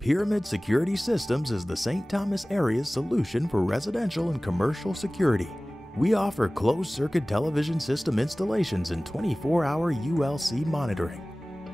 Pyramid Security Systems is the St. Thomas area's solution for residential and commercial security. We offer closed circuit television system installations and 24 hour ULC monitoring.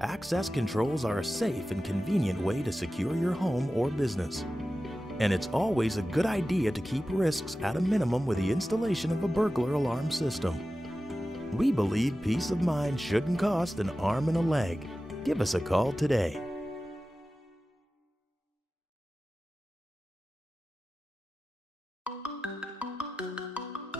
Access controls are a safe and convenient way to secure your home or business. And it's always a good idea to keep risks at a minimum with the installation of a burglar alarm system. We believe peace of mind shouldn't cost an arm and a leg. Give us a call today.